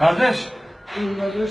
Kardeş, Kardeş.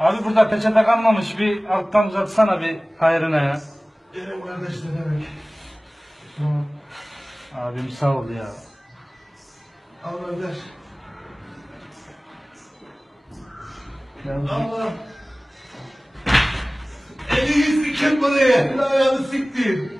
abi burada peçete kalmamış. Bir alttan uzatsana bir hayrına ya. Kerem kardeş ne demek? Abim sağ ol ya. Al kardeş. Allah. Elini sikin buraya. Elini ayağını siktir.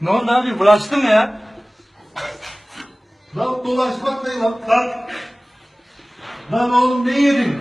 Ne oldu abi? Bulaştı mı ya? Lan dolaşmak ne lan? Lan. Lan oğlum ne yedin?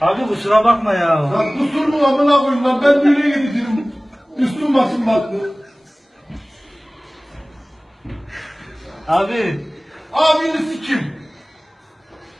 Abi kusura bakma ya. Lan kusur mu amına koyayım lan ben düğüne gideceğim. Üstüm başım battı. Abi, Abini sikim.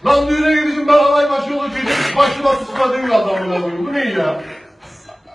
Lan düğüne gideceğim ben alay başı olacağım. Başıma sıçma demiyor adamına koyayım. Bu ne ya?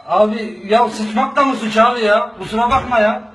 abi ya sıçmak da mı suç abi ya? Kusura bakma ya.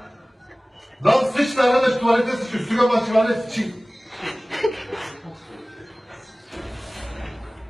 Lan sıç da arkadaş tuvalete sıç. Üstüme başıma sıçayım.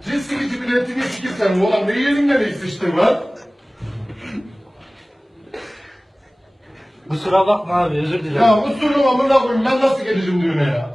Cins gibi milletini sikirsen oğlan ne yedin nereye sıçtın lan? Kusura bakma abi, özür dilerim. Ya usulüm amına koyayım ben nasıl geleceğim düğüne ya?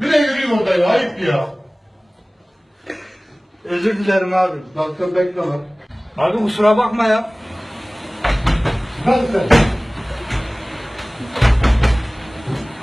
Bir de yürüyeyim orada ya ayıp ya. Özür dilerim abi. Lan sen bekle lan. Abi kusura bakma ya. Ben sen.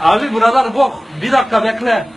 Abi buralar bok. Bir dakika bekle.